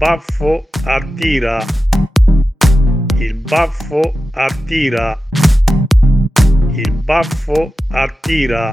baffo attira. Il baffo attira. Il baffo attira.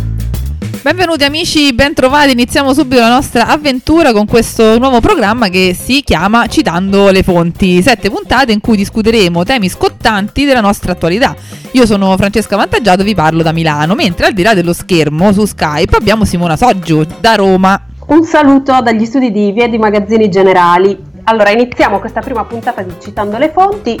Benvenuti amici, bentrovati. Iniziamo subito la nostra avventura con questo nuovo programma che si chiama Citando le fonti. Sette puntate in cui discuteremo temi scottanti della nostra attualità. Io sono Francesca Vantaggiato, vi parlo da Milano, mentre al di là dello schermo su Skype abbiamo Simona Soggio da Roma. Un saluto dagli studi di Via di Magazzini Generali. Allora, iniziamo questa prima puntata di Citando le fonti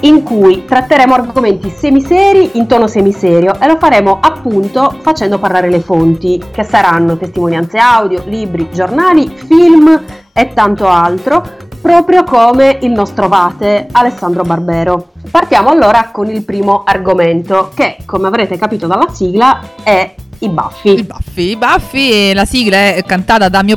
in cui tratteremo argomenti semiseri in tono semiserio e lo faremo appunto facendo parlare le fonti, che saranno testimonianze audio, libri, giornali, film e tanto altro, proprio come il nostro vate Alessandro Barbero. Partiamo allora con il primo argomento, che come avrete capito dalla sigla è i baffi. I baffi, i baffi la sigla è cantata da mio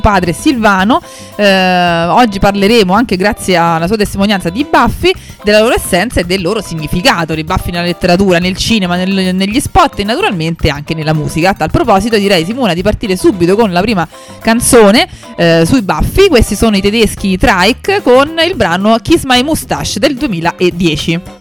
padre Silvano. Eh, oggi parleremo anche grazie alla sua testimonianza di baffi, della loro essenza e del loro significato. I baffi nella letteratura, nel cinema, nel, negli spot e naturalmente anche nella musica. A tal proposito direi Simona di partire subito con la prima canzone eh, sui baffi. Questi sono i tedeschi Trike con il brano Kiss My Mustache del 2010.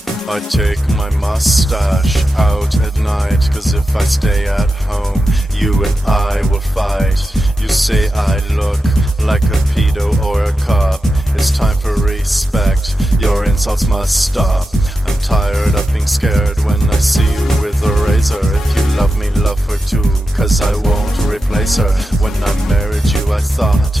I take my mustache out at night, cause if I stay at home, you and I will fight. You say I look like a pedo or a cop. It's time for respect, your insults must stop. I'm tired of being scared when I see you with a razor. If you love me, love her too, cause I won't replace her. When I married you, I thought,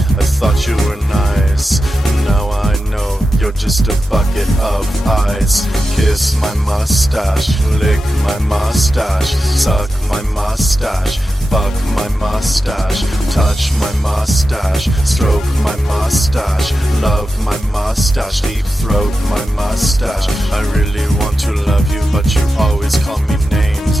I thought you were nice. Now I know you're just a bucket of ice. Kiss my mustache, lick my mustache, suck my mustache. Fuck my mustache, touch my mustache, stroke my mustache, love my mustache, deep throat my mustache. I really want to love you, but you always call me names.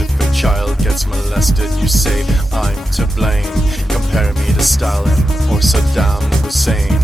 If a child gets molested, you say I'm to blame. Compare me to Stalin or Saddam Hussein.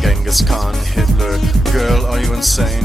Genghis Khan, Hitler, girl, are you insane?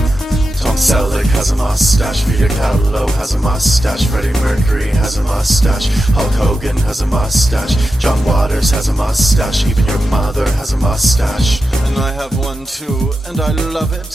Tom Selleck has a mustache, Peter Kahlo has a mustache, Freddie Mercury has a mustache, Hulk Hogan has a mustache, John Waters has a mustache, even your mother has a mustache. And I have one too, and I love it.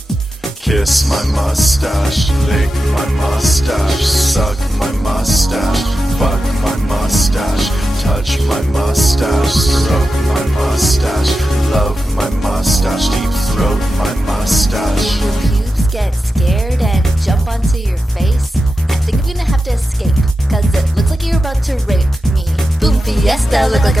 Kiss my mustache, lick my mustache, suck my mustache, fuck my mustache, touch my mustache, stroke my mustache, love my mustache, deep throat my mustache. Get scared and jump onto your face. I think I'm gonna have to escape, cause it looks like you're about to rape me. Boom fiesta, look like a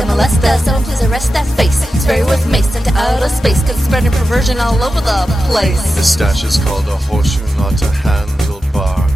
molester, someone please arrest that face. Very worth mace sent to outer space, cause spreading perversion all over the place. This stash is called a horseshoe, not a handlebar.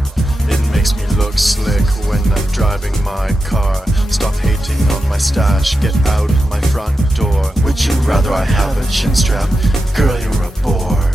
It makes me look slick when I'm driving my car. Stop hating on my stash, get out my front door. Would you rather I have a chin strap? Girl, you're a bore.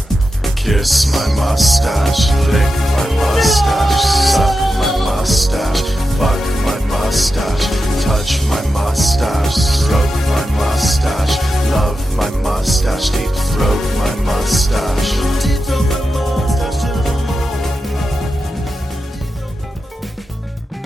Kiss my mustache, lick my mustache, suck my mustache, fuck my mustache, touch my mustache, stroke my mustache, love my mustache, deep throat my mustache.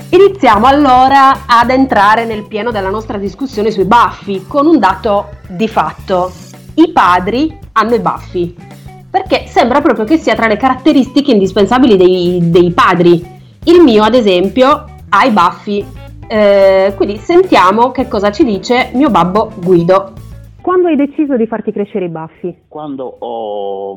Iniziamo allora ad entrare nel pieno della nostra discussione sui baffi con un dato di fatto. I padri hanno i baffi, perché sembra proprio che sia tra le caratteristiche indispensabili dei, dei padri. Il mio, ad esempio, ha i baffi. Eh, quindi sentiamo che cosa ci dice mio babbo Guido. Quando hai deciso di farti crescere i baffi? quando ho-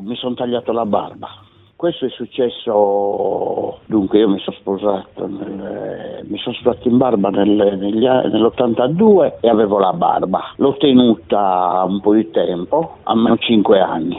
mi sono tagliato la barba. Questo è successo, dunque io mi sono sposato, nel- mi sono sposato in barba nel- negli a- nell'82 e avevo la barba. L'ho tenuta un po' di tempo, almeno 5 anni.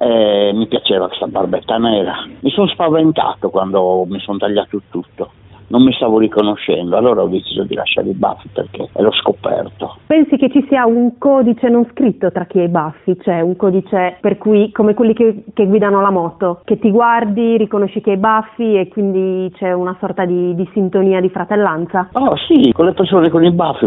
E mi piaceva questa barbetta nera. Mi sono spaventato quando mi sono tagliato tutto. Non mi stavo riconoscendo, allora ho deciso di lasciare i baffi perché l'ho scoperto. Pensi che ci sia un codice non scritto tra chi ha i baffi, cioè un codice per cui, come quelli che, che guidano la moto, che ti guardi, riconosci che hai i baffi e quindi c'è una sorta di, di sintonia, di fratellanza? Oh sì, con le persone con i baffi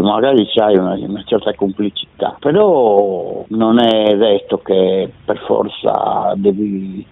magari c'hai una, una certa complicità, però non è detto che per forza devi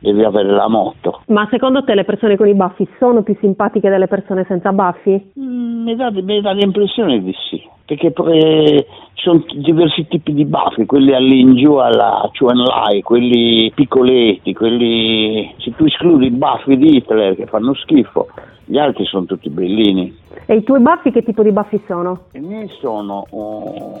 devi avere la moto. Ma secondo te le persone con i baffi sono più simpatiche delle persone senza baffi? Mm, Mi dà, mi dà l'impressione di sì, perché poi ci sono diversi tipi di baffi, quelli all'ingiù alla Chuan Lai, quelli piccoletti, quelli... se tu escludi i baffi di Hitler che fanno schifo, gli altri sono tutti bellini. E i tuoi baffi che tipo di baffi sono? I miei sono uh,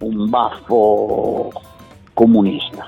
un baffo comunista.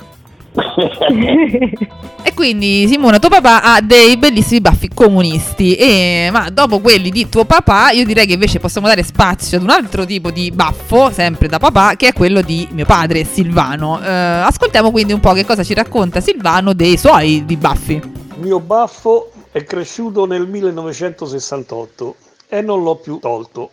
E quindi Simona, tuo papà ha dei bellissimi baffi comunisti, e, ma dopo quelli di tuo papà io direi che invece possiamo dare spazio ad un altro tipo di baffo, sempre da papà, che è quello di mio padre Silvano. Eh, ascoltiamo quindi un po' che cosa ci racconta Silvano dei suoi di baffi. Mio baffo è cresciuto nel 1968 e non l'ho più tolto.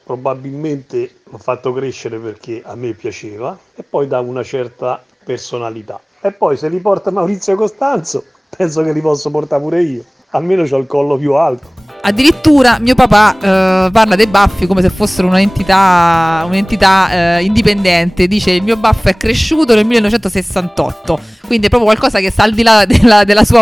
Probabilmente l'ho fatto crescere perché a me piaceva e poi dà una certa personalità. E poi se li porta Maurizio Costanzo, penso che li posso portare pure io. Almeno ho il collo più alto. Addirittura mio papà eh, parla dei baffi come se fossero un'entità, un'entità eh, indipendente. Dice il mio baffo è cresciuto nel 1968, quindi è proprio qualcosa che sta al di là della, della sua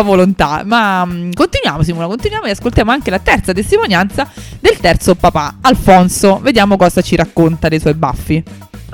volontà. Ma mh, continuiamo Simona, continuiamo e ascoltiamo anche la terza testimonianza del terzo papà, Alfonso. Vediamo cosa ci racconta dei suoi baffi.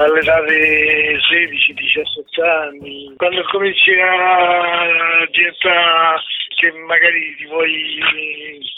All'età di 16-17 anni, quando cominci a diventare che magari ti vuoi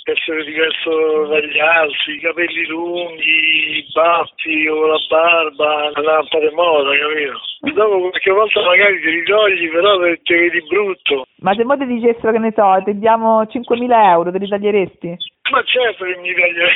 essere diverso dagli altri, i capelli lunghi, i baffi o la barba, un po' di moda, capito? Dopo qualche volta magari te li togli, però te vedi brutto. Ma se mo ti dicessero che ne so, ti diamo 5.000 euro, te li taglieresti? Ma certo che mi taglierei.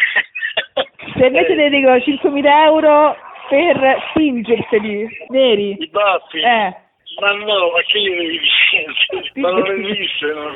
Se invece ti dico 5.000 euro per tingerseli, veri? I baffi? Eh. Ma no, ma che gli devi dire? Ma non esistono.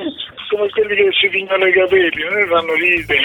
Come quelli che si tingono i capelli, non ne fanno ridere.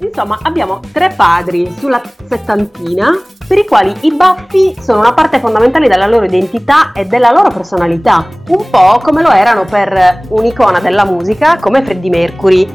Insomma, abbiamo tre padri sulla settantina per i quali i baffi sono una parte fondamentale della loro identità e della loro personalità, un po' come lo erano per un'icona della musica come Freddie Mercury.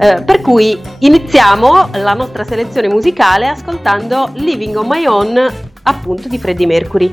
Eh, per cui iniziamo la nostra selezione musicale ascoltando Living on My Own, appunto di Freddie Mercury.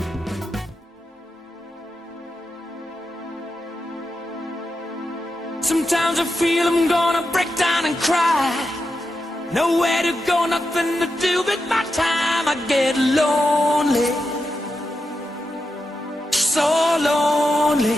Sometimes I feel I'm gonna break down and cry. Nowhere to go, nothing to do with my time. I get lonely, so lonely,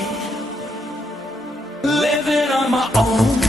living on my own.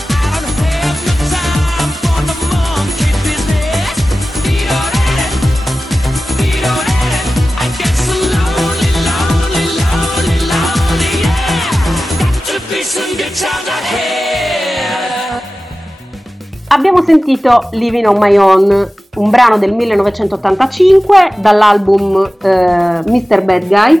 Sentito Living on My Own, un brano del 1985 dall'album eh, Mr. Bad Guy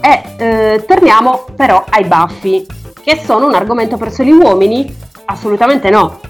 e eh, torniamo però ai baffi, che sono un argomento per soli uomini? Assolutamente no,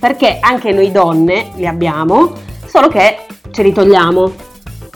perché anche noi donne li abbiamo, solo che ce li togliamo.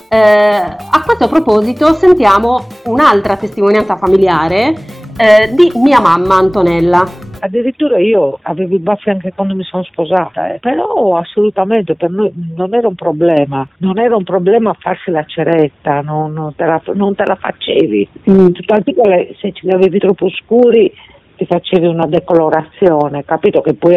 Eh, a questo proposito sentiamo un'altra testimonianza familiare eh, di mia mamma Antonella. Addirittura io avevo i baffi anche quando mi sono sposata, eh. però assolutamente per noi non era un problema, non era un problema farsi la ceretta, non, non te, la, non te la facevi. Mm. Tanto che se ce li avevi troppo scuri ti facevi una decolorazione, capito che poi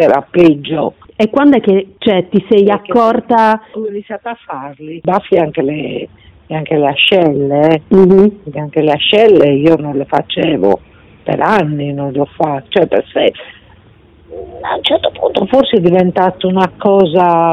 era peggio. E quando è che cioè, ti sei Perché accorta? Ho iniziato a farli, baffi anche le, anche le ascelle, eh. Mhm. Perché anche le ascelle io non le facevo per anni, non le ho fatte, cioè per sé. A un certo punto forse è diventato una cosa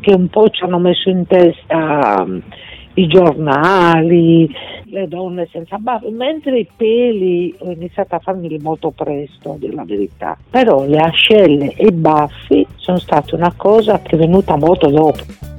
che un po' ci hanno messo in testa mm, i giornali, le donne senza baffi, mentre i peli ho iniziato a farmeli molto presto, a dire la verità. Però le ascelle e i baffi sono state una cosa che è venuta molto dopo.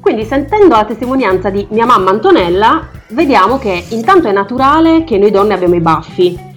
Quindi sentendo la testimonianza di mia mamma Antonella, vediamo che intanto è naturale che noi donne abbiamo i baffi,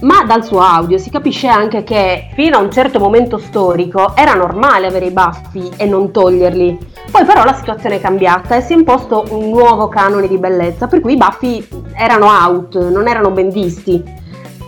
ma dal suo audio si capisce anche che fino a un certo momento storico era normale avere i baffi e non toglierli. Poi però la situazione è cambiata e si è imposto un nuovo canone di bellezza, per cui i baffi erano out, non erano ben visti.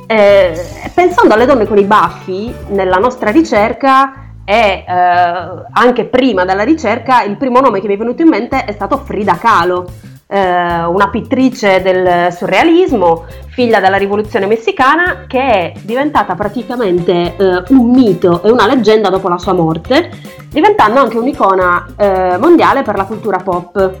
Eh, pensando alle donne con i baffi, nella nostra ricerca e eh, anche prima della ricerca, il primo nome che mi è venuto in mente è stato Frida Kahlo, eh, una pittrice del surrealismo, figlia della rivoluzione messicana, che è diventata praticamente eh, un mito e una leggenda dopo la sua morte, diventando anche un'icona eh, mondiale per la cultura pop,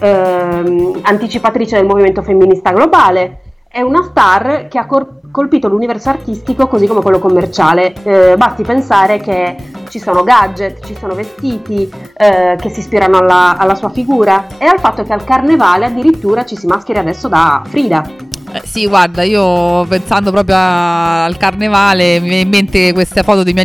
ehm, anticipatrice del movimento femminista globale. È una star che ha cor- colpito l'universo artistico così come quello commerciale. Eh, basti pensare che ci sono gadget, ci sono vestiti eh, che si ispirano alla, alla sua figura e al fatto che al carnevale addirittura ci si mascheri adesso da Frida. Eh, sì, guarda, io pensando proprio a- al carnevale mi viene in mente questa foto di mia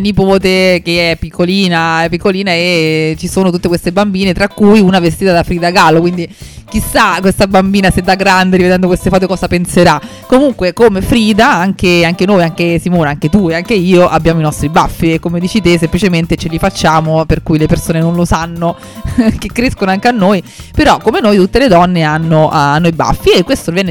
nipote che è piccolina, è piccolina e ci sono tutte queste bambine, tra cui una vestita da Frida Kahlo, quindi chissà questa bambina se da grande rivedendo queste foto cosa penserà. Comunque come Frida, anche, anche noi, anche Simona, anche tu e anche io abbiamo i nostri baffi e come dici te semplicemente ce li facciamo per cui le persone non lo sanno che crescono anche a noi, però come noi tutte le donne hanno, hanno i baffi e questo viene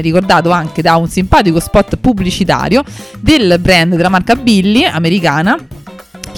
ricordato anche da un simpatico spot pubblicitario del brand della marca Billy americana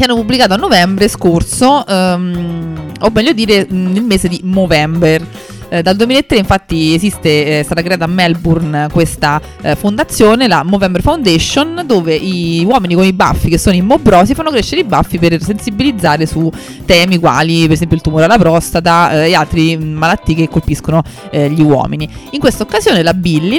che hanno pubblicato a novembre scorso, ehm, o meglio dire mh, nel mese di Movember. Eh, dal 2003 infatti esiste, eh, è stata creata a Melbourne questa eh, fondazione, la Movember Foundation, dove i uomini con i baffi che sono immobrosi fanno crescere i baffi per sensibilizzare su temi quali per esempio il tumore alla prostata e altre malattie che colpiscono gli uomini. In questa occasione la Billy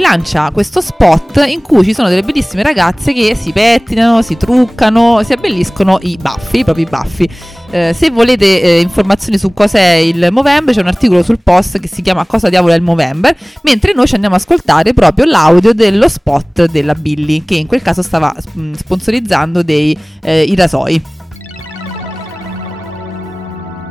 lancia questo spot in cui ci sono delle bellissime ragazze che si pettinano, si truccano, si abbelliscono i baffi, i propri baffi. Eh, se volete eh, informazioni su cos'è il Movember, c'è un articolo sul post che si chiama Cosa diavolo è il Movember, mentre noi ci andiamo a ascoltare proprio l'audio dello spot della Billy, che in quel caso stava mm, sponsorizzando dei eh, i rasoi.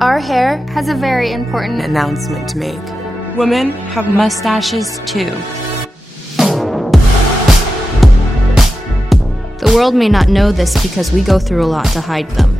Our hair has a very important announcement to make. Women have mustaches too. The world may not know this because we go through a lot to hide them.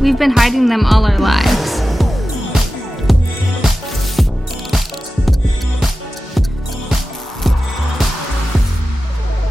We've been hiding them all our lives.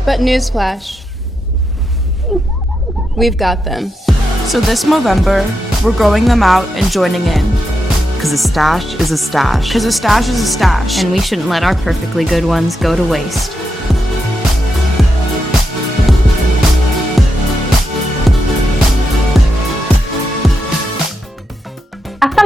But newsflash, we've got them. So this November, we're growing them out and joining in. Because a stash is a stash. Because a stash is a stash. And we shouldn't let our perfectly good ones go to waste.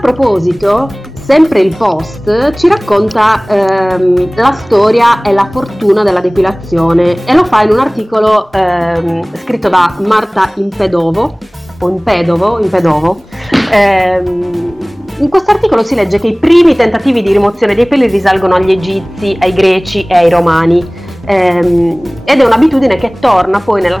Proposito, sempre il post ci racconta ehm, la storia e la fortuna della depilazione e lo fa in un articolo ehm, scritto da Marta Impedovo o Impedovo, Impedovo. Ehm, in questo articolo si legge che i primi tentativi di rimozione dei peli risalgono agli egizi, ai greci e ai romani. Ehm, ed è un'abitudine che torna poi nella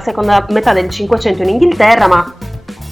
seconda metà del Cinquecento in Inghilterra, ma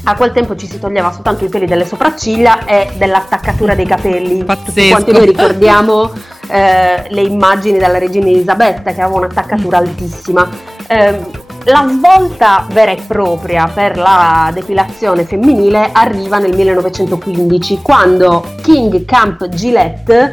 a quel tempo ci si toglieva soltanto i peli delle sopracciglia e dell'attaccatura dei capelli. Tutti quanti noi ricordiamo eh, le immagini della regina Elisabetta che aveva un'attaccatura altissima. Eh, la svolta vera e propria per la depilazione femminile arriva nel 1915 quando King Camp Gillette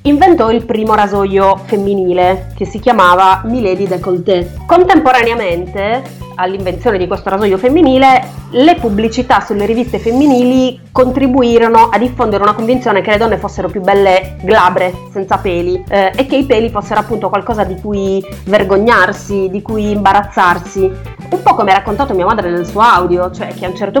inventò il primo rasoio femminile che si chiamava Milady Décolleté. Contemporaneamente all'invenzione di questo rasoio femminile, le pubblicità sulle riviste femminili contribuirono a diffondere una convinzione che le donne fossero più belle glabre, senza peli, eh, e che i peli fossero appunto qualcosa di cui vergognarsi, di cui imbarazzarsi. Un po' come ha raccontato mia madre nel suo audio, cioè che a un certo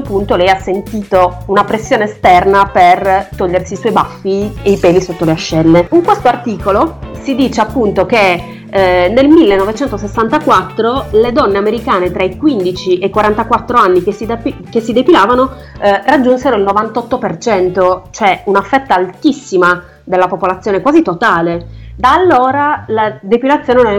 punto lei ha sentito una pressione esterna per togliersi i suoi baffi e i peli sotto le ascelle. In questo articolo si dice appunto che eh, nel 1964 le donne americane tra i 15 e i 44 anni che si, depi- che si depilavano eh, raggiunsero il 98%, cioè una fetta altissima della popolazione, quasi totale. Da allora la depilazione non è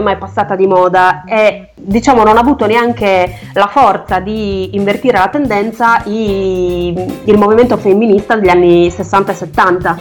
mai passata di moda e diciamo non ha avuto neanche la forza di invertire la tendenza i, il movimento femminista degli anni 60 e 70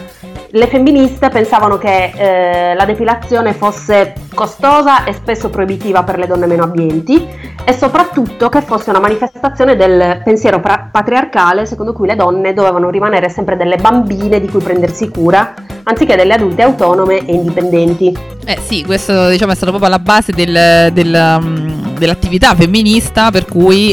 le femministe pensavano che eh, la depilazione fosse costosa e spesso proibitiva per le donne meno abbienti e soprattutto che fosse una manifestazione del pensiero pra- patriarcale secondo cui le donne dovevano rimanere sempre delle bambine di cui prendersi cura anziché delle adulte autonome e indipendenti. Eh sì, questo diciamo, è stato proprio alla base del, del, um, dell'attività femminista per cui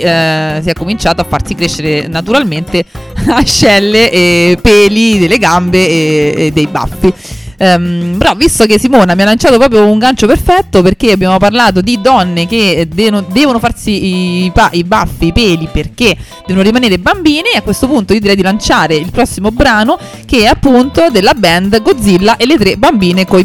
eh, si è cominciato a farsi crescere naturalmente ascelle e peli delle gambe e, e dei baffi. Um, però visto che Simona mi ha lanciato proprio un gancio perfetto perché abbiamo parlato di donne che devono, devono farsi i, pa- i, baffi, i peli perché devono rimanere bambine a questo punto io direi di lanciare il prossimo brano che è appunto della band Godzilla e le tre bambine coi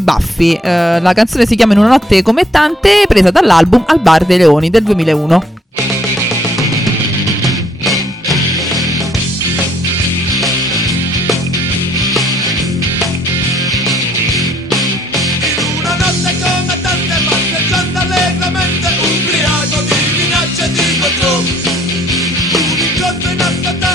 baffi. Uh, la canzone si chiama In una notte come tante presa dall'album Al bar dei leoni del 2001.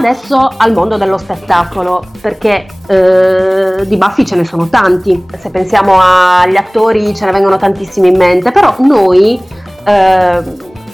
Adesso al mondo dello spettacolo, perché eh, di baffi ce ne sono tanti. Se pensiamo agli attori ce ne vengono tantissimi in mente, però noi eh,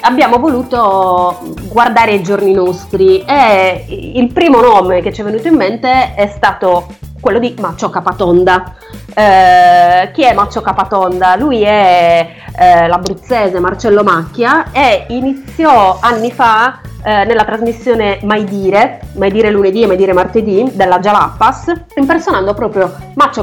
abbiamo voluto guardare i giorni nostri e il primo nome che ci è venuto in mente è stato quello di Maccio Capatonda. Eh, chi è Maccio Capatonda? Lui è eh, l'abruzzese Marcello Macchia e iniziò anni fa eh, nella trasmissione Mai Dire, Mai Dire lunedì e Mai Dire martedì della Jalappas, impersonando proprio Maccio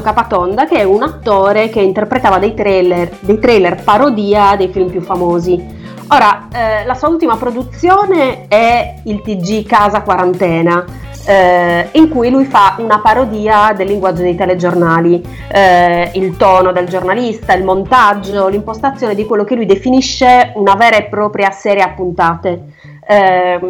Capatonda che è un attore che interpretava dei trailer, dei trailer parodia dei film più famosi. Ora, eh, la sua ultima produzione è il TG Casa Quarantena, eh, in cui lui fa una parodia del linguaggio dei telegiornali, eh, il tono del giornalista, il montaggio, l'impostazione di quello che lui definisce una vera e propria serie a puntate. Eh,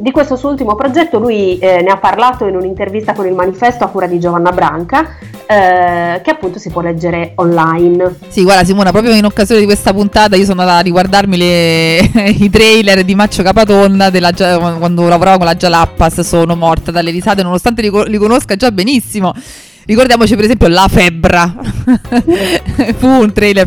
di questo suo ultimo progetto lui eh, ne ha parlato in un'intervista con il manifesto a cura di Giovanna Branca eh, che appunto si può leggere online. Sì, guarda Simona, proprio in occasione di questa puntata io sono andata a riguardarmi le, i trailer di Maccio Capatonda della, quando lavoravo con la Jalappas, sono morta dalle risate nonostante li, li conosca già benissimo. Ricordiamoci per esempio La Febbra, fu un trailer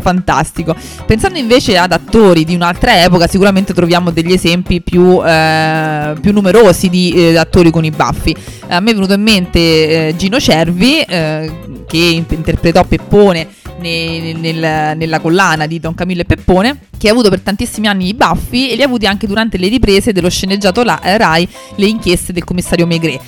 fantastico. Pensando invece ad attori di un'altra epoca, sicuramente troviamo degli esempi più, eh, più numerosi di eh, attori con i baffi. A me è venuto in mente eh, Gino Cervi, eh, che interpretò Peppone nel, nel, nella collana di Don Camillo e Peppone, che ha avuto per tantissimi anni i baffi e li ha avuti anche durante le riprese dello sceneggiato la, eh, Rai Le inchieste del commissario Maigret.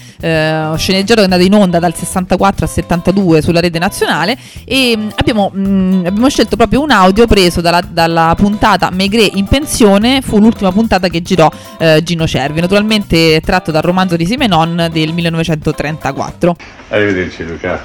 Eh, sceneggiato che è andato in onda dal 64 al 72 sulla rete nazionale e mh, abbiamo, mh, abbiamo, scelto proprio un audio preso dalla, dalla, puntata Maigret in pensione, fu l'ultima puntata che girò eh, Gino Cervi, naturalmente tratto dal romanzo di Simenon del 1934. Arrivederci Luca.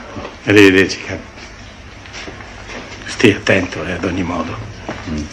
Arrivederci caro. Stii attento eh, ad ogni modo. Mm.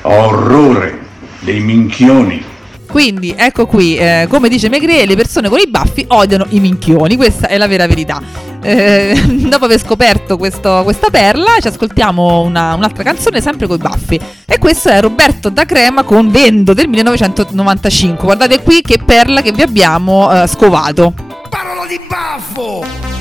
Orrore dei minchioni. Quindi ecco qui, eh, come dice Megre, le persone con i baffi odiano i minchioni, questa è la vera verità. Eh, dopo aver scoperto questo, questa perla, ci ascoltiamo una, un'altra canzone sempre con i baffi. E questo è Roberto da Crema con Vendo del 1995. Guardate qui che perla che vi abbiamo eh, scovato. Parola di baffo!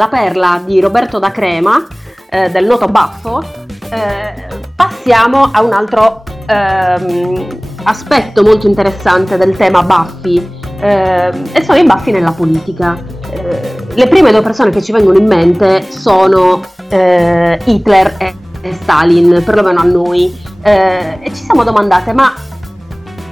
La perla di Roberto da Crema, eh, del noto baffo, eh, passiamo a un altro ehm, aspetto molto interessante del tema baffi, ehm, e sono i baffi nella politica. Eh, le prime due persone che ci vengono in mente sono eh, Hitler e, e, Stalin, perlomeno a noi, eh, e ci siamo domandate, ma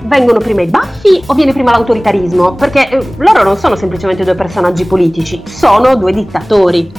vengono prima i baffi o viene prima l'autoritarismo? Perché eh, loro non sono semplicemente due personaggi politici, sono due dittatori.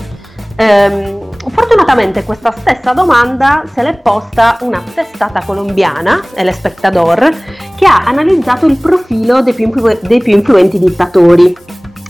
Ehm, fortunatamente questa stessa domanda se l'è posta una testata colombiana, El Espectador, che ha analizzato il profilo dei più, influ- dei più influenti dittatori,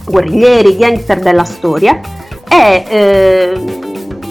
guerriglieri, gangster della storia e eh,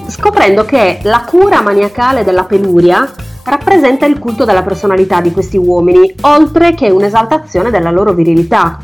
scoprendo che la cura maniacale della peluria rappresenta il culto della personalità di questi uomini, oltre che un'esaltazione della loro virilità.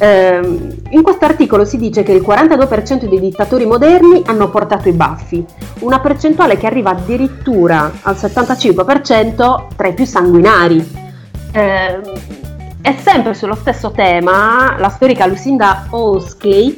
Ehm, in questo articolo si dice che il 42% dei dittatori moderni hanno portato i baffi, una percentuale che arriva addirittura al 75% tra i più sanguinari. Ehm, e sempre sullo stesso tema, la storica Lucinda Oskey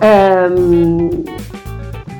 ehm,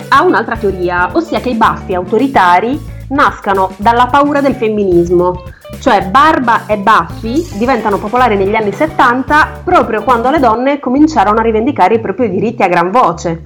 ha un'altra teoria, ossia che i baffi autoritari nascano dalla paura del femminismo, cioè barba e baffi diventano popolari negli anni 70 proprio quando le donne cominciarono a rivendicare i propri diritti a gran voce.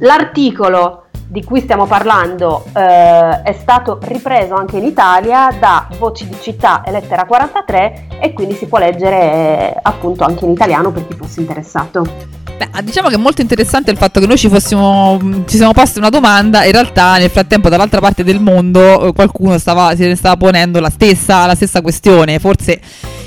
L'articolo di cui stiamo parlando eh, è stato ripreso anche in Italia da Voci di Città e Lettera 43 e quindi si può leggere eh, appunto anche in italiano per chi fosse interessato. Beh, diciamo che è molto interessante il fatto che noi ci fossimo ci siamo posti una domanda, in realtà nel frattempo dall'altra parte del mondo eh, qualcuno stava, se stava ponendo la stessa, la stessa questione, forse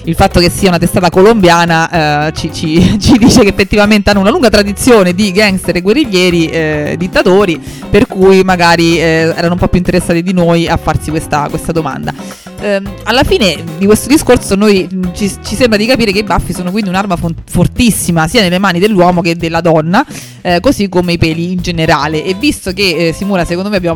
il fatto che sia una testata colombiana eh, ci, ci, ci, dice che effettivamente hanno una lunga tradizione di gangster e guerriglieri eh, dittatori, per cui magari eh, erano un po' più interessati di noi a farsi questa, questa domanda. Eh, alla fine di questo discorso noi ci, ci, sembra di capire che i baffi sono quindi un'arma fortissima sia nelle mani dell'uomo che della donna, eh, così come i peli in generale. E visto che eh, Simona, secondo me abbiamo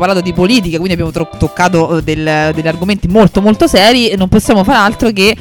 parlato di politica, quindi abbiamo tro- toccato del, degli argomenti molto molto seri, non possiamo fare altro che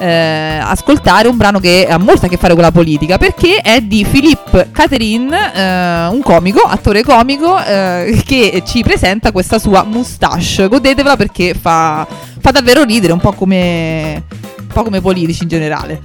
eh, ascoltare un brano che ha molto a che fare con la politica perché è di Philippe Catherine, eh, un comico, attore comico eh, che ci presenta questa sua moustache. Godetevela perché fa, fa davvero ridere, un po' come, un po' come politici in generale.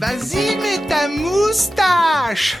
Vas-y, mets ta moustache!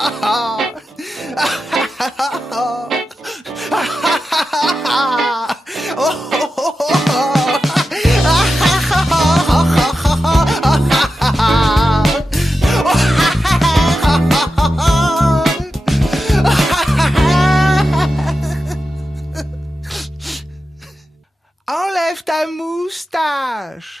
Enlève ta moustache.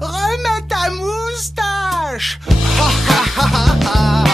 Remets ta moustache. Ah ah ah ah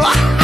ah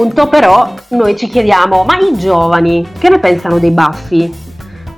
punto però noi ci chiediamo, ma i giovani che ne pensano dei baffi?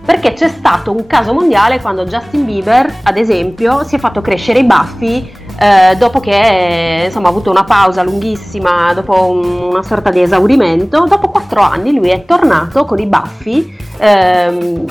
Perché c'è stato un caso mondiale quando Justin Bieber, ad esempio, si è fatto crescere i baffi eh, dopo che insomma, ha avuto una pausa lunghissima, dopo un- una sorta di esaurimento. Dopo quattro anni lui è tornato con i baffi ehm,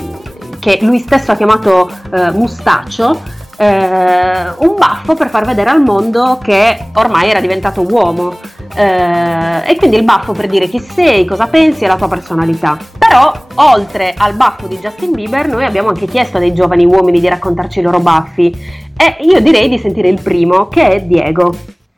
che lui stesso ha chiamato eh, mustaccio, eh, un baffo per far vedere al mondo che ormai era diventato uomo. Eh, e quindi il baffo per dire chi sei, cosa pensi e la tua personalità. Però, oltre al baffo di Justin Bieber, noi abbiamo anche chiesto a dei giovani uomini di raccontarci i loro baffi. E io direi di sentire il primo, che è Diego.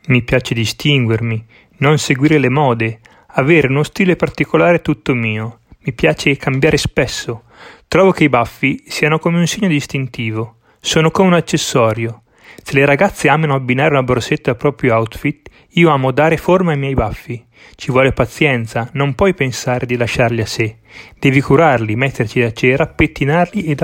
Mi piace distinguermi, non seguire le mode, avere uno stile particolare tutto mio. Mi piace cambiare spesso. Trovo che i baffi siano come un segno distintivo. Sono come un accessorio. Se le ragazze amano abbinare una borsetta al proprio outfit, io amo dare forma ai miei baffi. Ci vuole pazienza, non puoi pensare di lasciarli a sé. Devi curarli, metterci la cera, pettinarli ed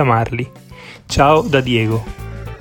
amarli. Ciao da Diego.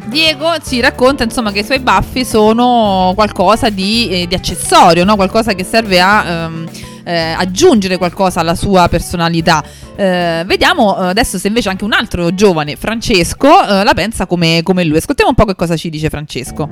Diego ci racconta insomma che i suoi baffi sono qualcosa di, eh, di accessorio, no? qualcosa che serve a ehm, eh, aggiungere qualcosa alla sua personalità. Eh, vediamo eh, adesso se invece anche un altro giovane, Francesco, eh, la pensa come, come lui. Ascoltiamo un po' che cosa ci dice Francesco.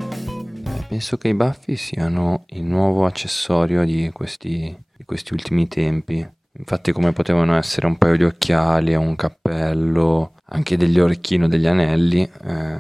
Penso che i baffi siano il nuovo accessorio di questi, di questi ultimi tempi. Infatti come potevano essere un paio di occhiali, un cappello, anche degli orecchini degli anelli, eh,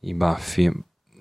i baffi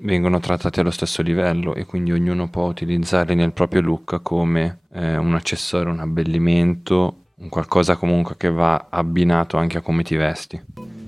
vengono trattati allo stesso livello e quindi ognuno può utilizzarli nel proprio look come eh, un accessorio, un abbellimento, un qualcosa comunque che va abbinato anche a come ti vesti.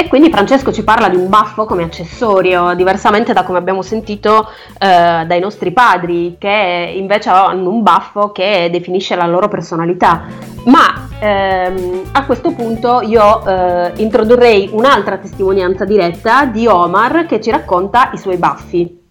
E quindi Francesco ci parla di un baffo come accessorio, diversamente da come abbiamo sentito eh, dai nostri padri, che invece hanno un baffo che definisce la loro personalità. Ma ehm, a questo punto io eh, introdurrei un'altra testimonianza diretta di Omar che ci racconta i suoi baffi.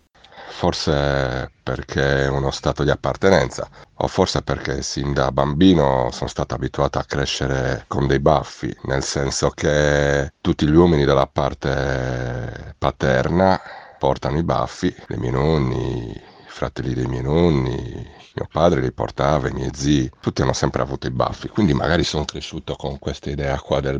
Forse perché è uno stato di appartenenza, o forse perché sin da bambino sono stato abituato a crescere con dei baffi, nel senso che tutti gli uomini della parte paterna portano i baffi, i miei nonni, i fratelli dei miei nonni, mio padre li portava, i miei zii, tutti hanno sempre avuto i baffi, quindi magari sono cresciuto con questa idea qua del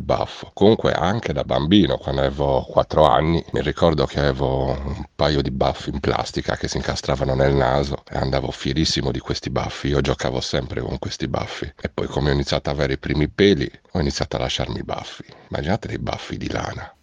baffo. Comunque anche da bambino, quando avevo 4 anni, mi ricordo che avevo un paio di baffi in plastica che si incastravano nel naso e andavo fierissimo di questi baffi, io giocavo sempre con questi baffi e poi come ho iniziato ad avere i primi peli ho iniziato a lasciarmi i baffi. Immaginate dei baffi di lana.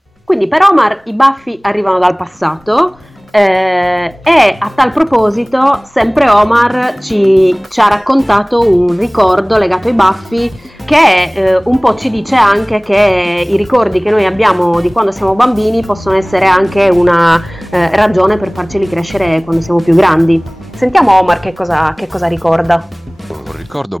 Quindi per Omar i baffi arrivano dal passato eh, e a tal proposito, sempre Omar ci, ci, ha raccontato un ricordo legato ai baffi che eh, un po' ci dice anche che i ricordi che noi abbiamo di quando siamo bambini possono essere anche una eh, ragione per farceli crescere quando siamo più grandi. Sentiamo Omar che cosa, che cosa ricorda. Un ricordo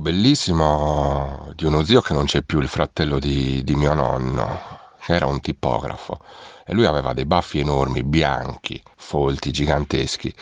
bellissimo di uno zio che non c'è più, il fratello di, di mio nonno, che era un tipografo e lui aveva dei baffi enormi, bianchi, folti, giganteschi.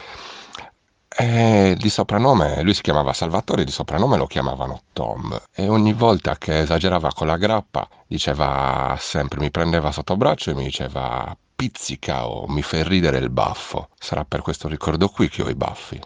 E di soprannome, lui si chiamava Salvatore, di soprannome lo chiamavano Tom. E ogni volta che esagerava con la grappa, diceva sempre, mi prendeva sotto braccio e mi diceva pizzica o mi fai ridere il baffo. Sarà per questo ricordo qui che ho i baffi.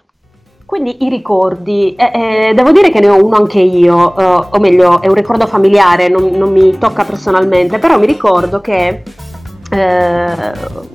Quindi i ricordi, eh, eh, devo dire che ne ho uno anche io, eh, o meglio è un ricordo familiare, non, non mi tocca personalmente, però mi ricordo che eh,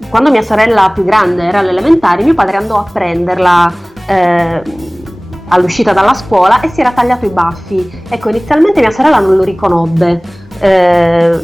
quando mia sorella più grande era alle elementari, mio padre andò a prenderla eh, all'uscita dalla scuola e si era tagliato i baffi. Ecco, inizialmente mia sorella non lo riconobbe. Eh,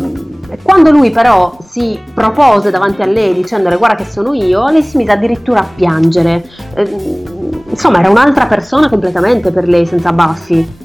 quando lui però si propose davanti a lei dicendole guarda che sono io, lei si mise addirittura a piangere. Eh, insomma, era un'altra persona completamente per lei senza baffi.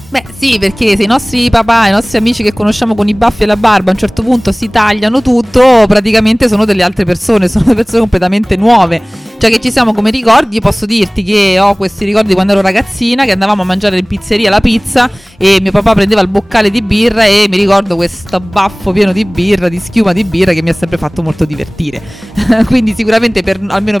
Beh, sì, perché se i nostri papà, i nostri amici che conosciamo con i baffi e la barba a un certo punto si tagliano tutto, praticamente sono delle altre persone, sono persone completamente nuove. Cioè che ci siamo come ricordi, posso dirti che ho questi ricordi quando ero ragazzina, che andavamo a mangiare in pizzeria la pizza e mio papà prendeva il boccale di birra e mi ricordo questo baffo pieno di birra, di schiuma di birra che mi ha sempre fatto molto divertire. Quindi sicuramente per, almeno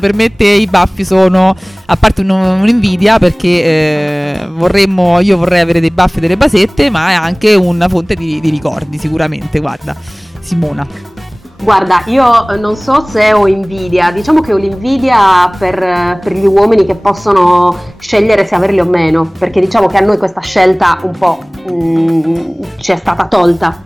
per me te i baffi sono, a parte un, un'invidia perché eh, vorremmo, io vorrei avere dei baffi e delle basette, ma è anche una fonte di, di ricordi sicuramente, guarda Simona. Guarda, io non so se ho invidia, diciamo che ho l'invidia per, per, gli uomini che possono scegliere se averli o meno, perché diciamo che a noi questa scelta un po' mh, mm, ci è stata tolta.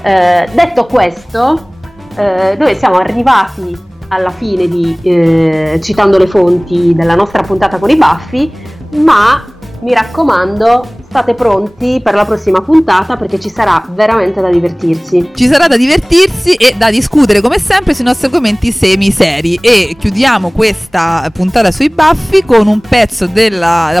Eh, detto questo, eh, noi siamo arrivati alla fine di eh, citando le fonti della nostra puntata con i baffi, ma mi raccomando, state pronti per la prossima puntata perché ci sarà veramente da divertirsi. Ci sarà da divertirsi e da discutere come sempre sui nostri argomenti semi-seri e chiudiamo questa puntata sui baffi con un pezzo della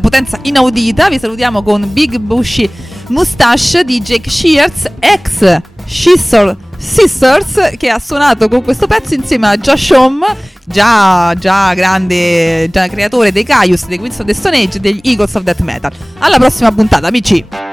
potenza inaudita. Vi salutiamo con Big Bushy Mustache di Jake Shears, ex Scissor Sisters, che ha suonato con questo pezzo insieme a Josh Home già, già grande già creatore dei Caius, dei Queens of the Stone Age e degli Eagles of Death Metal. Alla prossima puntata, amici!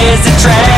is a trap.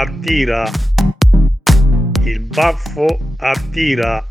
attira. Il baffo attira.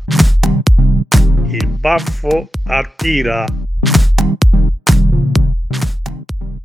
Il baffo attira.